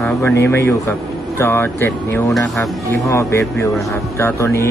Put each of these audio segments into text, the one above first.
ครับวันนี้มาอยู่กับจอ 7 นิ้วนะครับยี่ห้อ b e s t View นะครับ จอตัวนี้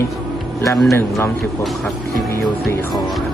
แรม1รอม16 ครับ CPU 4คอครับ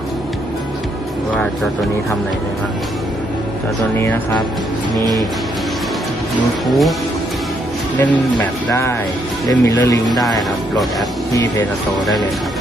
ว่าจอตัวนี้ทำอะไรได้บ้างจอตัวนี้นะครับ มี YouTube เล่นแมปได้ เล่น Mirror Link ได้ครับ โหลดแอปที่ Play Store ได้เลยครับ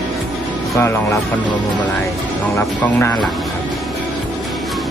ก็รองรับคอนโทรลมุมอะไรรองรับกล้องหน้าหลังครับ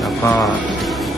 แล้วก็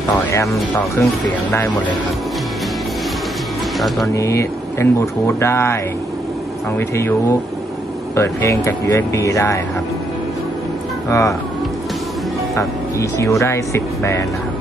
ต่อแอมต่อเครื่องเสียงได้หมดเลยครับ แล้วตัวนี้เล่นบลูทูธได้ฟังวิทยุ เปิดเพลงจาก USB ได้ครับ ก็ปรับ EQ ได้ 10 แบนด์นะครับ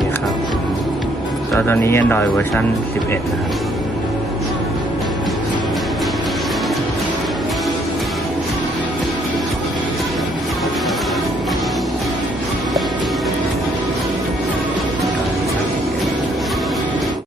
นี่ครับ ตัวตัวนี้ Android เวอร์ชัน11 นะครับ